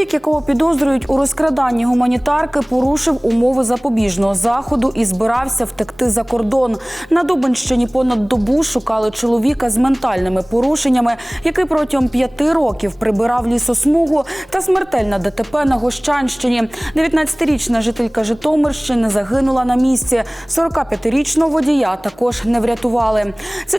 Чоловік, якого підозрюють у розкраданні гуманітарки, порушив умови запобіжного заходу і збирався втекти за кордон. На Дубенщині понад добу шукали чоловіка з ментальними порушеннями, який протягом п'яти років прибирав лісосмугу та смертельна ДТП на Гощанщині. 19-річна жителька Житомирщини загинула на місці. 45-річного водія також не врятували. Це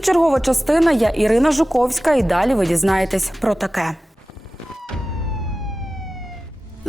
чергова частина. Я Ірина Жуковська. І далі ви дізнаєтесь про таке.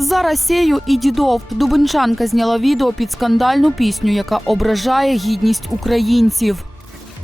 За Росію і дідов Дубенчанка зняла відео під скандальну пісню, яка ображає гідність українців.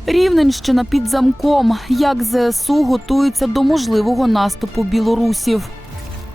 Рівненщина під замком. Як ЗСУ готується до можливого наступу білорусів.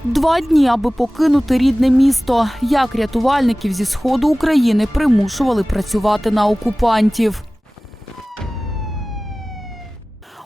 Два дні, аби покинути рідне місто. Як рятувальників зі сходу України примушували працювати на окупантів.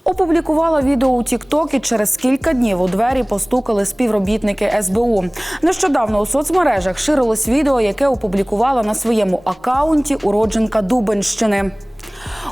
Опублікувала відео у TikTok і через кілька днів у двері постукали співробітники СБУ. Нещодавно у соцмережах ширилось відео, яке опублікувала на своєму акаунті уродженка Дубенщини.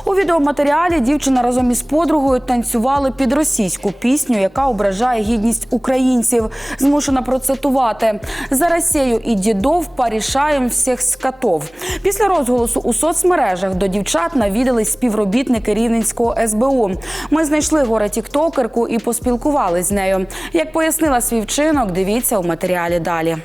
У відеоматеріалі дівчина разом із подругою танцювали під російську пісню, яка ображає гідність українців. Змушена процитувати за Росію і дідов порішаєм всіх скотов. Після розголосу у соцмережах до дівчат навідались співробітники Рівненського СБУ. Ми знайшли горе тіктокерку і поспілкувались з нею. Як пояснила свій вчинок, дивіться у матеріалі далі.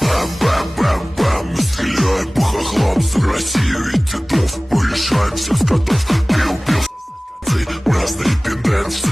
Бам-бам-бам, мы стреляем по хохлам За Россию и дедов порешаем всех скотов Пил-пил, с***цы, разные пенденцы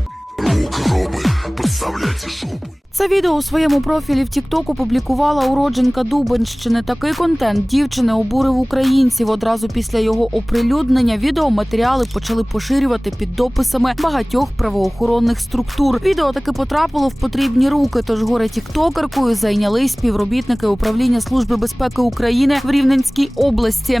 Рук робы, подставляйте жопы це відео у своєму профілі в TikTok опублікувала уродженка Дубенщини. Такий контент дівчини обурив українців. Одразу після його оприлюднення відеоматеріали почали поширювати під дописами багатьох правоохоронних структур. Відео таки потрапило в потрібні руки. Тож горе тіктокеркою зайнялись співробітники управління служби безпеки України в Рівненській області.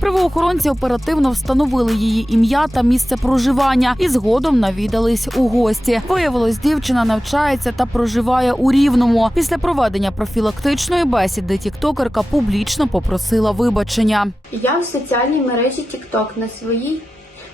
Правоохоронці оперативно встановили її ім'я та місце проживання і згодом навідались у гості. Виявилось, дівчина навчається та проживає у Рівному. Після проведення профілактичної бесіди тіктокерка публічно попросила вибачення. Я в соціальній мережі TikTok на своїй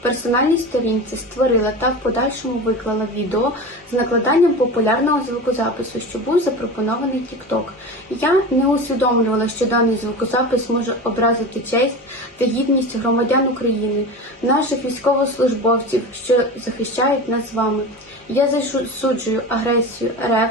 персональній сторінці створила та в подальшому виклала відео з накладанням популярного звукозапису, що був запропонований TikTok. Я не усвідомлювала, що даний звукозапис може образити честь та гідність громадян України, наших військовослужбовців, що захищають нас з вами. Я засуджую агресію РФ,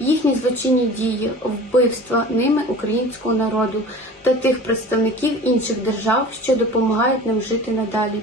їхні злочинні дії, вбивства ними українського народу та тих представників інших держав, що допомагають нам жити надалі.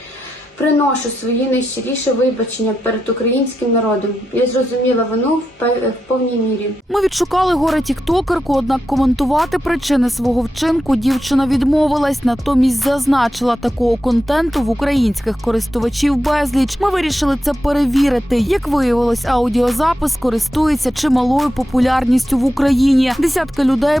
Приношу свої найщиріші вибачення перед українським народом. Я зрозуміла вину в повній мірі. Ми відшукали горе тіктокерку, однак коментувати причини свого вчинку дівчина відмовилась. Натомість зазначила такого контенту в українських користувачів безліч. Ми вирішили це перевірити. Як виявилось, аудіозапис користується чималою популярністю в Україні. Десятки людей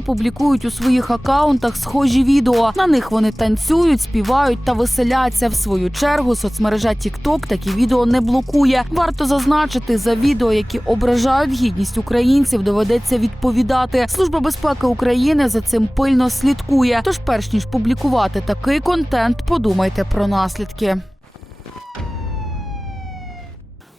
публікують у своїх акаунтах схожі відео. На них вони танцюють, співають та веселяться. В свою чергу соцмережа TikTok такі відео не блокує. Варто зазначити за відео, які ображають гідність українців, доведеться відповідати. Служба безпеки України за цим пильно слідкує. Тож, перш ніж публікувати такий контент, подумайте про наслідки.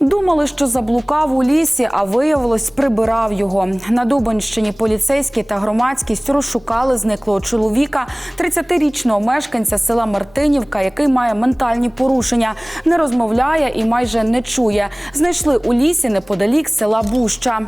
Думали, що заблукав у лісі, а виявилось, прибирав його. На Дубанщині поліцейські та громадськість розшукали зниклого чоловіка, 30-річного мешканця села Мартинівка, який має ментальні порушення, не розмовляє і майже не чує. Знайшли у лісі неподалік села Буща.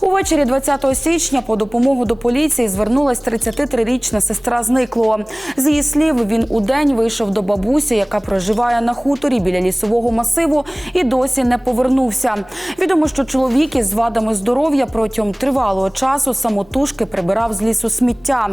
Увечері 20 січня по допомогу до поліції звернулась 33-річна сестра зниклого. З її слів, він у день вийшов до бабусі, яка проживає на хуторі біля лісового масиву, і досі не повернувся. Відомо, що чоловік із вадами здоров'я протягом тривалого часу самотужки прибирав з лісу сміття.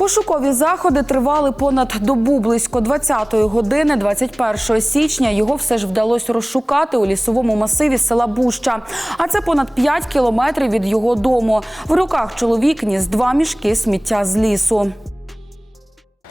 Пошукові заходи тривали понад добу близько 20-ї години, 21 січня. Його все ж вдалося розшукати у лісовому масиві села Буща. А це понад 5 кілометрів від його дому. В руках чоловік ніс два мішки сміття з лісу.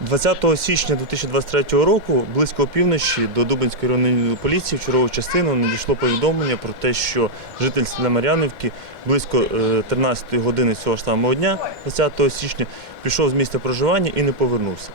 20 січня 2023 року близько опівночі до Дубинської районної поліції в чергову частину надійшло повідомлення про те, що житель села Мар'янівки близько е, 13 години цього ж самого дня, 20 січня, пішов з місця проживання і не повернувся.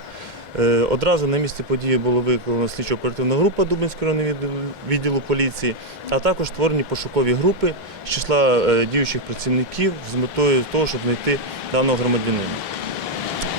Е, Одразу на місці події було викликано слідчо-оперативна група Дубинського районного відділу- відділу поліції, а також створені пошукові групи з числа е, діючих працівників з метою того, щоб знайти даного громадянина.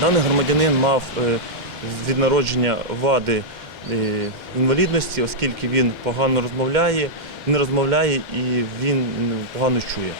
Даний громадянин мав е, від народження вади е, інвалідності, оскільки він погано розмовляє, не розмовляє і він погано чує.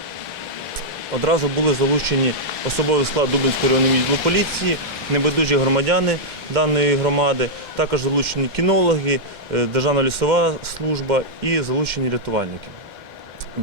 Одразу були залучені особовий склад Дубинського районного відділу поліції, небайдужі громадяни даної громади, також залучені кінологи, е, Державна лісова служба і залучені рятувальники.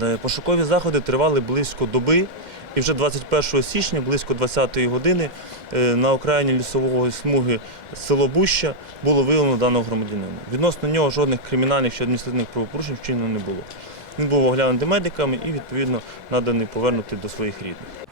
Е, Пошукові заходи тривали близько доби, і вже 21 січня, близько 20-ї години, е, на окраїні лісової смуги село Буща було виявлено даного громадянина. Відносно нього жодних кримінальних чи адміністративних правопорушень вчинено не було. Він був оглянутий медиками і відповідно наданий повернути до своїх рідних.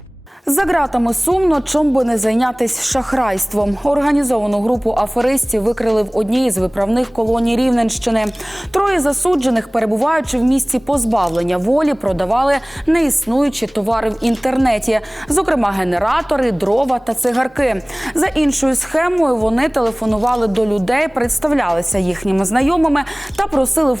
За ґратами сумно, чом би не зайнятись шахрайством. Організовану групу аферистів викрили в одній з виправних колоній Рівненщини. Троє засуджених, перебуваючи в місці позбавлення волі, продавали неіснуючі товари в інтернеті, зокрема генератори, дрова та цигарки. За іншою схемою вони телефонували до людей, представлялися їхніми знайомими та просили в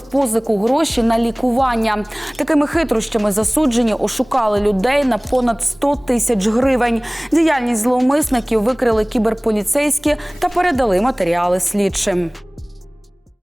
позику гроші на лікування. Такими хитрощами засуджені ошукали людей на понад 100 тисяч гривень. Діяльність зловмисників викрили кіберполіцейські та передали матеріали слідчим.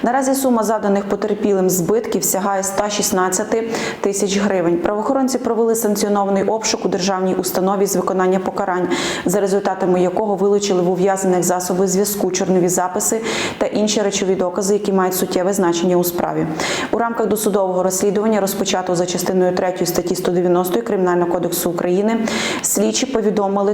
Наразі сума завданих потерпілим збитків сягає 116 тисяч гривень. Правоохоронці провели санкціонований обшук у державній установі з виконання покарань, за результатами якого вилучили в ув'язнених засоби зв'язку, чорнові записи та інші речові докази, які мають суттєве значення у справі. У рамках досудового розслідування, розпочатого за частиною 3 статті 190 Кримінального кодексу України, слідчі повідомили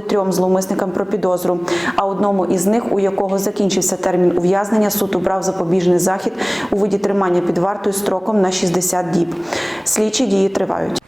трьом зловмисникам про підозру. А одному із них, у якого закінчився термін ув'язнення, суд обрав запобіжний захід у виді тримання під вартою строком на 60 діб. Слідчі дії тривають.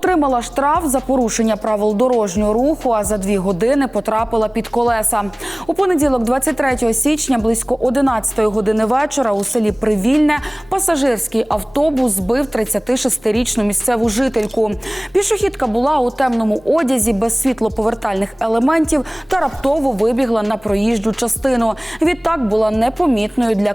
Отримала штраф за порушення правил дорожнього руху, а за дві години потрапила під колеса. У понеділок, 23 січня, близько 11 години вечора, у селі Привільне пасажирський автобус збив 36-річну місцеву жительку. Пішохідка була у темному одязі без світлоповертальних елементів та раптово вибігла на проїжджу частину. Відтак була непомітною для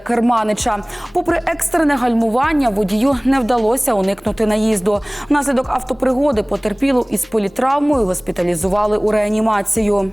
керманича. Попри екстрене гальмування, водію не вдалося уникнути наїзду. Внаслідок автопригоди потерпілу із політравмою госпіталізували у реанімацію.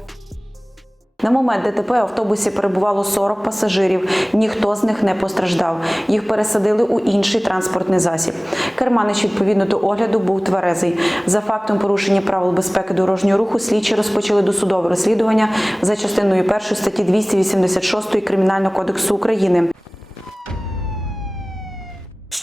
На момент ДТП в автобусі перебувало 40 пасажирів. Ніхто з них не постраждав. Їх пересадили у інший транспортний засіб. Керманич відповідно до огляду був тверезий. За фактом порушення правил безпеки дорожнього руху слідчі розпочали досудове розслідування за частиною 1 статті 286 Кримінального кодексу України.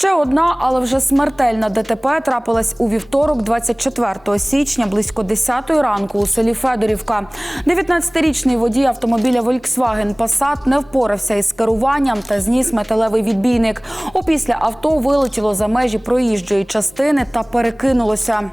Ще одна, але вже смертельна ДТП трапилась у вівторок, 24 січня, близько 10 ранку у селі Федорівка. 19-річний водій автомобіля Volkswagen Passat не впорався із керуванням та зніс металевий відбійник. Опісля авто вилетіло за межі проїжджої частини та перекинулося.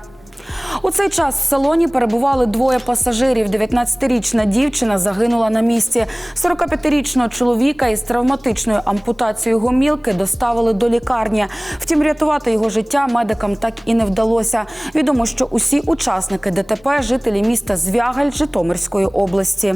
У цей час в салоні перебували двоє пасажирів. 19-річна дівчина загинула на місці. 45-річного чоловіка із травматичною ампутацією гомілки доставили до лікарні. Втім, рятувати його життя медикам так і не вдалося. Відомо, що усі учасники ДТП жителі міста Звягаль Житомирської області.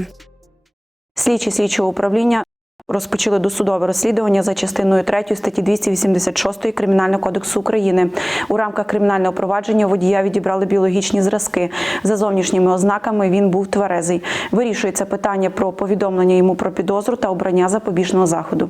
Слідчі слідчого управління розпочали досудове розслідування за частиною 3 статті 286 Кримінального кодексу України. У рамках кримінального провадження водія відібрали біологічні зразки. За зовнішніми ознаками він був тверезий. Вирішується питання про повідомлення йому про підозру та обрання запобіжного заходу.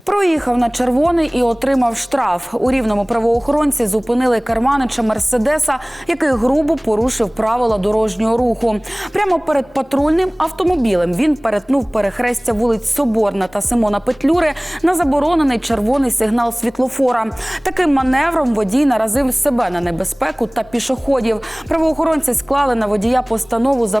Проїхав на червоний і отримав штраф. У рівному правоохоронці зупинили керманича Мерседеса, який грубо порушив правила дорожнього руху. Прямо перед патрульним автомобілем він перетнув перехрестя вулиць Соборна та Симона Петлюри на заборонений червоний сигнал світлофора. Таким маневром водій наразив себе на небезпеку та пішоходів. Правоохоронці склали на водія постанову за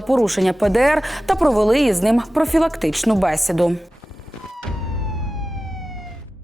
порушення ПДР та провели із ним профілактичну бесіду.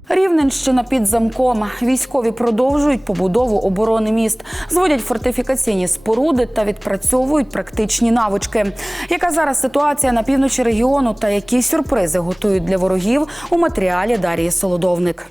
Рівненщина під замком. Військові продовжують побудову оборони міст, зводять фортифікаційні споруди та відпрацьовують практичні навички. Яка зараз ситуація на півночі регіону та які сюрпризи готують для ворогів у матеріалі Дарії Солодовник?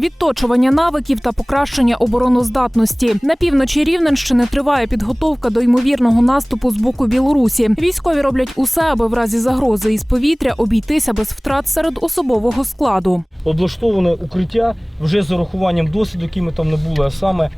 Відточування навиків та покращення обороноздатності на півночі Рівненщини триває підготовка до ймовірного наступу з боку Білорусі. Військові роблять усе, аби в разі загрози із повітря обійтися без втрат серед особового складу. облаштоване укриття вже з урахуванням досвіду, який ми там не були, а саме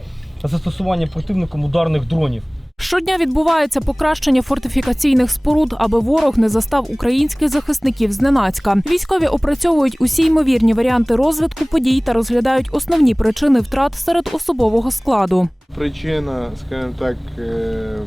застосування противником ударних дронів. Щодня відбувається покращення фортифікаційних споруд, аби ворог не застав українських захисників зненацька. Військові опрацьовують усі ймовірні варіанти розвитку подій та розглядають основні причини втрат серед особового складу. Причина, скажімо так, е,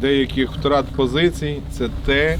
деяких втрат позицій це те,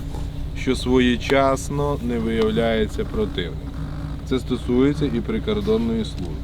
що своєчасно не виявляється противник. Це стосується і прикордонної служби.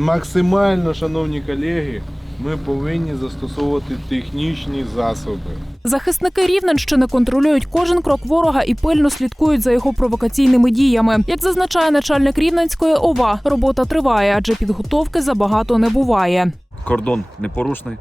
Максимально, шановні колеги, ми повинні застосовувати технічні засоби. Захисники Рівненщини контролюють кожен крок ворога і пильно слідкують за його провокаційними діями. Як зазначає начальник Рівненської ОВА, робота триває, адже підготовки забагато не буває. кордон непорушний.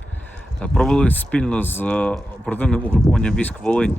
Е, Провели спільно з е, оперативним угрупуванням військ Волинь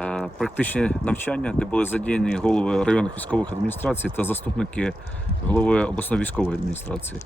е, практичні навчання, де були задіяні голови районних військових адміністрацій та заступники голови обласної військової адміністрації.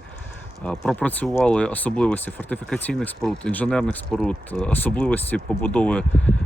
Е, Пропрацювали особливості фортифікаційних споруд, інженерних споруд, е, особливості побудови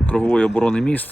кругової оборони міст,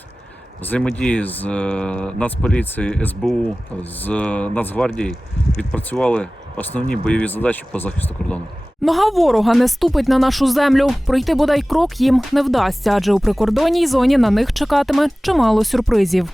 взаємодії з е, Нацполіцією, СБУ, з Нацгвардією. Відпрацювали основні бойові задачі по захисту кордону. Нога ворога не ступить на нашу землю. Пройти бодай крок їм не вдасться, адже у прикордонній зоні на них чекатиме чимало сюрпризів.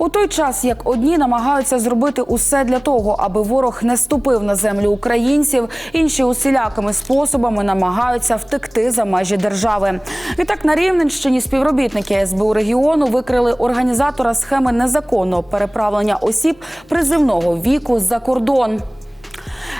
У той час, як одні намагаються зробити усе для того, аби ворог не ступив на землю українців, інші усілякими способами намагаються втекти за межі держави. Відтак на Рівненщині співробітники СБУ регіону викрили організатора схеми незаконного переправлення осіб призивного віку за кордон.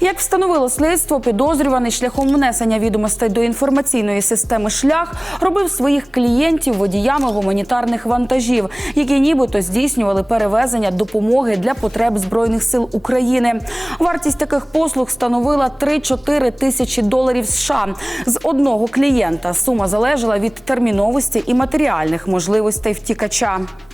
Як встановило слідство, підозрюваний шляхом внесення відомостей до інформаційної системи шлях робив своїх клієнтів водіями гуманітарних вантажів, які нібито здійснювали перевезення допомоги для потреб збройних сил України. Вартість таких послуг становила 3-4 тисячі доларів США з одного клієнта. Сума залежала від терміновості і матеріальних можливостей втікача.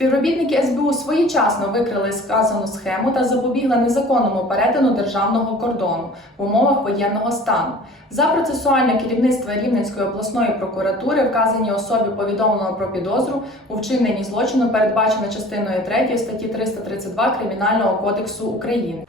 Співробітники СБУ своєчасно викрили сказану схему та запобігли незаконному перетину державного кордону в умовах воєнного стану. За процесуальне керівництво Рівненської обласної прокуратури вказаній особі повідомлено про підозру у вчиненні злочину, передбачено частиною 3 статті 332 Кримінального кодексу України.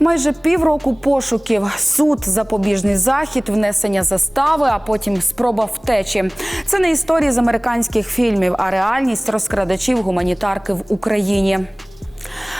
Майже півроку пошуків, суд, запобіжний захід, внесення застави, а потім спроба втечі. Це не історії з американських фільмів, а реальність розкрадачів гуманітарки в Україні.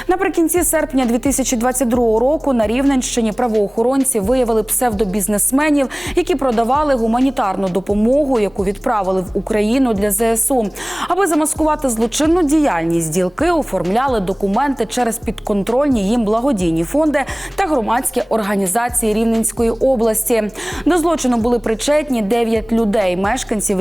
Наприкінці серпня 2022 року на Рівненщині правоохоронці виявили псевдобізнесменів, які продавали гуманітарну допомогу, яку відправили в Україну для ЗСУ. Аби замаскувати злочинну діяльність, ділки оформляли документи через підконтрольні їм благодійні фонди та громадські організації Рівненської області. До злочину були причетні 9 людей, мешканців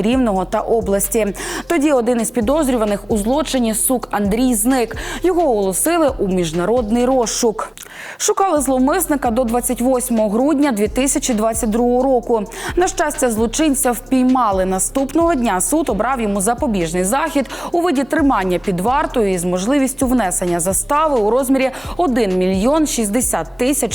Рівного та області. Тоді один із підозрюваних у злочині сук Андрій зник. Його оголосили у міжнародний розшук. Шукали зловмисника до 28 грудня 2022 року. На щастя, злочинця впіймали. Наступного дня суд обрав йому запобіжний захід у виді тримання під вартою із можливістю внесення застави у розмірі 1 мільйон 60 тисяч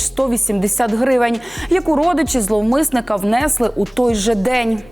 180 гривень, яку родичі зловмисника внесли у той же день.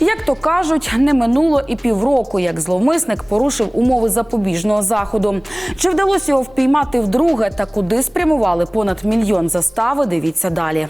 Як то кажуть, не минуло і півроку, як зловмисник порушив умови запобіжного заходу. Чи вдалося його впіймати вдруге та куди спрямували понад мільйон застави? Дивіться далі.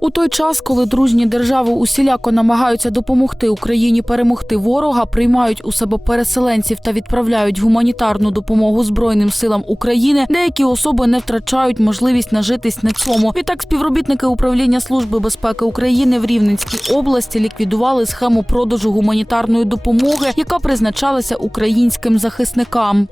У той час, коли дружні держави усіляко намагаються допомогти Україні перемогти ворога, приймають у себе переселенців та відправляють гуманітарну допомогу Збройним силам України, деякі особи не втрачають можливість нажитись на цьому. Відтак, співробітники управління служби безпеки України в Рівненській області ліквідували схему продажу гуманітарної допомоги, яка призначалася українським захисникам.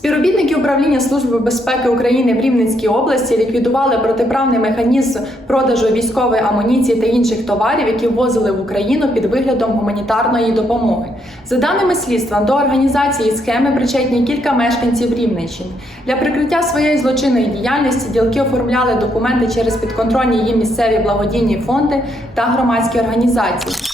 Співробітники управління Служби безпеки України в Рівненській області ліквідували протиправний механізм продажу військової амуніції та інших товарів, які ввозили в Україну під виглядом гуманітарної допомоги. За даними слідства, до організації схеми причетні кілька мешканців Рівненщини. Для прикриття своєї злочинної діяльності ділки оформляли документи через підконтрольні їм місцеві благодійні фонди та громадські організації.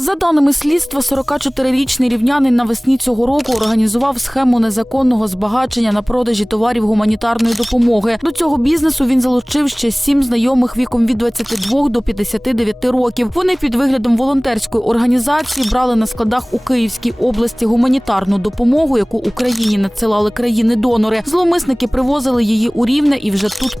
За даними слідства, 44-річний рівнянин навесні цього року організував схему незаконного збагачення на продажі товарів гуманітарної допомоги. До цього бізнесу він залучив ще сім знайомих віком від 22 до 59 років. Вони під виглядом волонтерської організації брали на складах у Київській області гуманітарну допомогу, яку Україні надсилали країни-донори. Зловмисники привозили її у Рівне і вже тут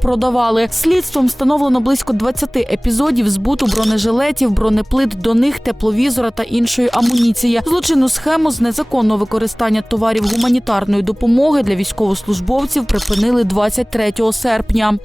продавали. Слідством встановлено близько 20 епізодів збуту бронежилетів, бронеплит до них, тепловізора та іншої амуніції. Злочинну схему з незаконного використання товарів гуманітарної допомоги для військовослужбовців припинили 23 серпня.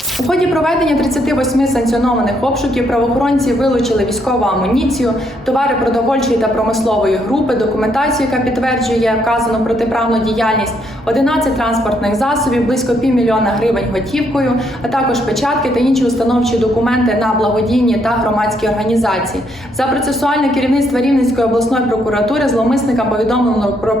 У ході проведення 38 санкціонованих обшуків правоохоронці вилучили військову амуніцію, товари продовольчої та промислової групи, документацію, яка підтверджує вказану протиправну діяльність, 11 транспортних засобів, близько півмільйона гривень готівкою, а також печатки та інші установчі документи на благодійні та громадські організації. За процесуальне керівництво Рівненської обласної прокуратури зловмисникам повідомлено про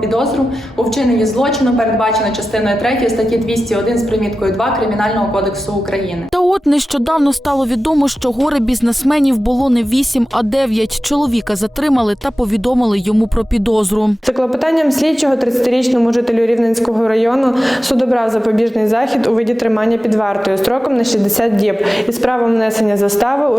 підозру у вчиненні злочину, передбачено частиною 3 статті 201 з приміткою 2 Кримінального кодексу України. Та от нещодавно стало відомо, що горе бізнесменів було не 8, а 9. Чоловіка затримали та повідомили йому про підозру. За клопотанням слідчого 30-річному жителю Рівненського району суд обрав запобіжний захід у виді тримання під вартою строком на 60 діб із правом внесення застави у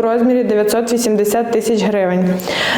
розмірі 980 тисяч гривень.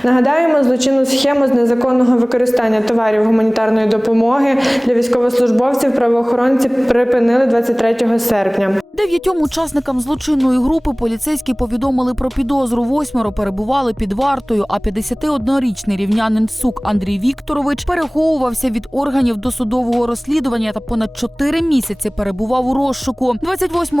Нагадаємо, злочинну схему з незаконного використання товарів гуманітарної допомоги для військовослужбовців правоохоронці припинили 23 серпня. Дев'ятьом учасникам злочинної групи поліцейські повідомили про підозру. Восьмеро перебували під вартою, а 51-річний рівнянин Сук Андрій Вікторович переховувався від органів досудового розслідування та понад 4 місяці перебував у розшуку. 28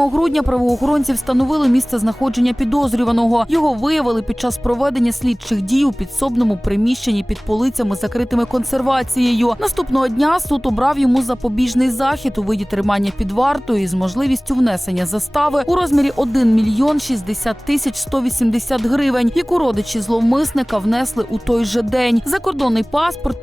грудня правоохоронці встановили місце знаходження підозрюваного. Його виявили під час проведення слідчих дій у підсобному приміщенні під полицями, закритими консервацією. Наступного дня суд обрав йому запобіжний захід у виді тримання під вартою із можливістю внесення застави у розмірі 1 мільйон 60 тисяч 180 гривень, яку родичі зловмисника внесли у той же день. Закордонний паспорт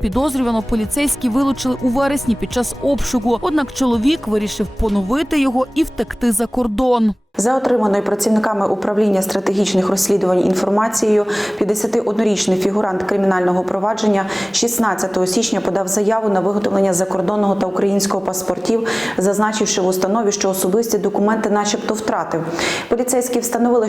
підозрювано поліцейські вилучили у вересні під час обшуку. Однак чоловік вирішив поновити його і втекти за кордон. За отриманою працівниками управління стратегічних розслідувань інформацією, 51-річний фігурант кримінального провадження 16 січня подав заяву на виготовлення закордонного та українського паспортів, зазначивши в установі, що особисті документи, начебто, втратив. Поліцейські встановили,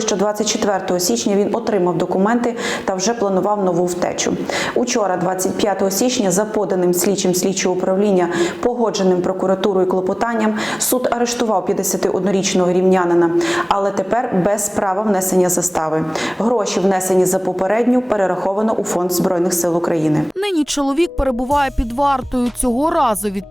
що 24 січня він отримав документи та вже планував нову втечу. Учора, 25 січня, за поданим слідчим слідчого управління, погодженим прокуратурою клопотанням, суд арештував 51-річного рівнянина, але тепер без права внесення застави. Гроші, внесені за попередню, перераховано у фонд збройних сил України. Нині чоловік перебуває під вартою. Цього разу від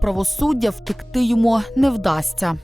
правосуддя втекти йому не вдасться.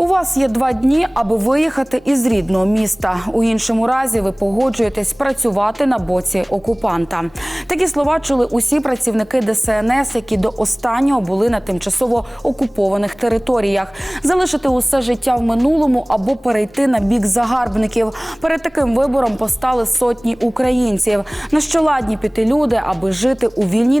У вас є два дні, аби виїхати із рідного міста. У іншому разі ви погоджуєтесь працювати на боці окупанта. Такі слова чули усі працівники ДСНС, які до останнього були на тимчасово окупованих територіях. Залишити усе життя в минулому або перейти на бік загарбників. Перед таким вибором постали сотні українців. На що ладні піти люди, аби жити у вільній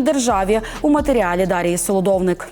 державі. У матеріалі Дарії Солодовник.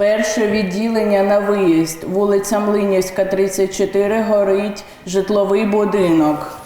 Перше відділення на виїзд. Вулиця Млинівська, 34, горить житловий будинок.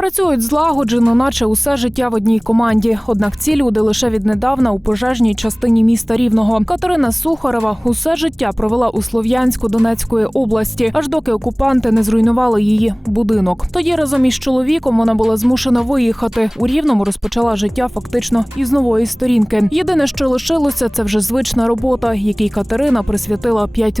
Працюють злагоджено, наче усе життя в одній команді. Однак ці люди лише віднедавна у пожежній частині міста Рівного. Катерина Сухарева усе життя провела у Слов'янську Донецької області, аж доки окупанти не зруйнували її будинок. Тоді разом із чоловіком вона була змушена виїхати. У Рівному розпочала життя фактично із нової сторінки. Єдине, що лишилося, це вже звична робота, якій Катерина присвятила 5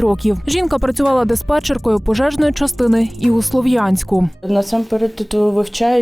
років. Жінка працювала диспетчеркою пожежної частини і у Слов'янську. Насамперед тут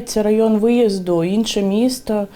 вивчається район виїзду, інше місто.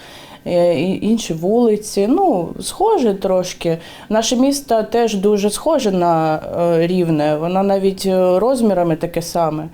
е, Інші вулиці, ну схоже трошки. Наше місто теж дуже схоже на е, рівне, воно навіть е, розмірами таке саме.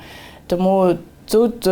Тому тут,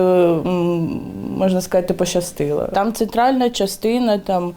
можна сказати, пощастило. Там центральна частина, там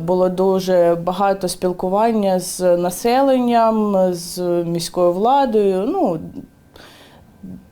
Було дуже багато спілкування з населенням, з міською владою. Ну,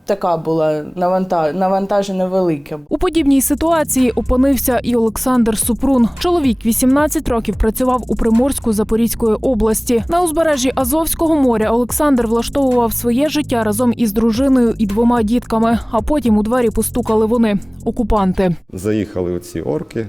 така була наванта- навантаження велике. У подібній ситуації опинився і Олександр Супрун. Чоловік 18 років працював у Приморську Запорізької області. На узбережжі Азовського моря Олександр влаштовував своє життя разом із дружиною і двома дітками. А потім у двері постукали вони окупанти. Заїхали оці орки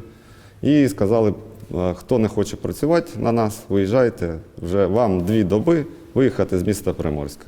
і сказали, хто не хоче працювати на нас, виїжджайте. Вже вам дві доби виїхати з міста Приморська.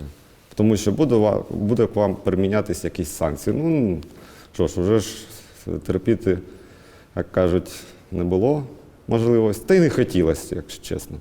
Тому що буде, буде к вам примінятися якісь санкції. Ну що ж, вже ж терпіти, як кажуть, не було можливості. Та й не хотілося, якщо чесно.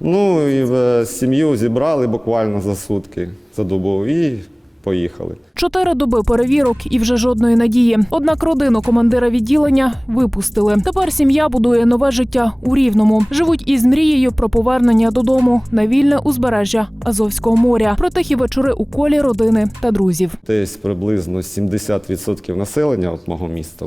Ну і в сім'ю зібрали буквально за сутки, за добу і поїхали. Чотири доби перевірок і вже жодної надії. Однак родину командира відділення випустили. Тепер сім'я будує нове життя у Рівному. Живуть із мрією про повернення додому на вільне узбережжя Азовського моря. Про тихі вечори у колі родини та друзів. Десь приблизно 70% населення от мого міста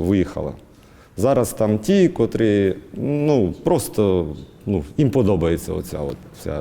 виїхало. Зараз там ті, котрі ну, просто ну, їм подобається оця от, вся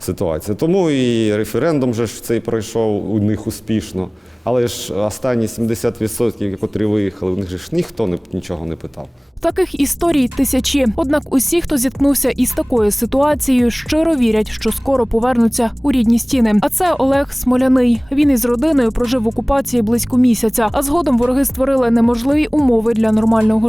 ситуація. Тому і референдум же ж цей пройшов у них успішно. Але ж останні 70%, котрі виїхали, у них же ж ніхто нічого не питав. Таких історій тисячі. Однак усі, хто зіткнувся із такою ситуацією, щиро вірять, що скоро повернуться у рідні стіни. А це Олег Смоляний. Він із родиною прожив в окупації близько місяця. А згодом вороги створили неможливі умови для нормального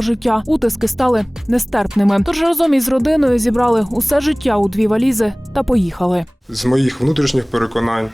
життя. Утиски стали нестерпними. Тож разом із родиною зібрали усе життя у дві валізи та поїхали. з моїх внутрішніх переконань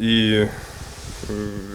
і е,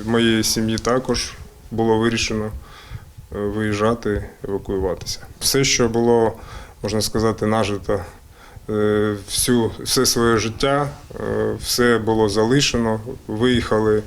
моєї сім'ї також було вирішено виїжджати, евакуюватися. Все, що було, можна сказати, нажито е, всю, все своє життя, е, все було залишено, виїхали.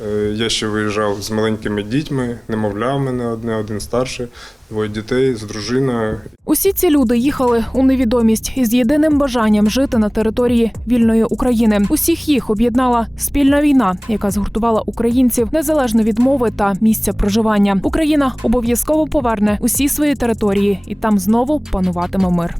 Е, Я ще виїжджав з маленькими дітьми, немовля в мене одне, один старший, двоє дітей з дружиною. Усі ці люди їхали у невідомість із єдиним бажанням жити на території вільної України. Усіх їх об'єднала спільна війна, яка згуртувала українців незалежно від мови та місця проживання. Україна обов'язково поверне усі свої території, і там знову пануватиме мир.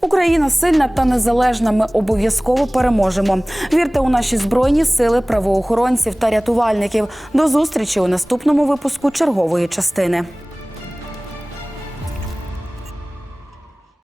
Україна сильна та незалежна. Ми обов'язково переможемо. Вірте у наші збройні сили, правоохоронців та рятувальників. До зустрічі у наступному випуску чергової частини.